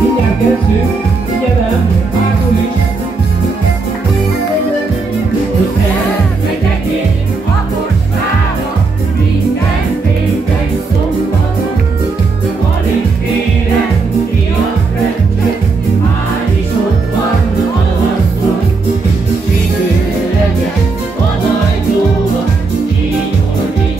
Mindjárt kezdjük, figyelem!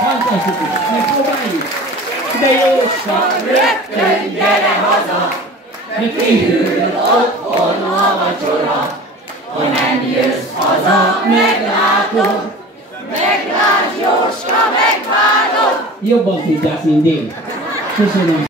Fantasztikus. Megpróbáljuk. De gyorsan, rögtön gyere haza, mert kihűl otthon a vacsora. Ha nem jössz haza, meglátom, meglátsz, Jóska, megvárod. Jobban tudják, mint én. Köszönöm.